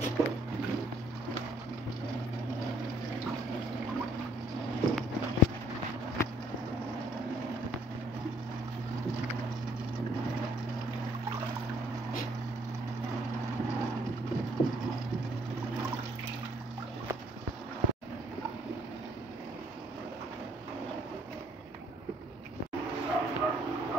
フフフ。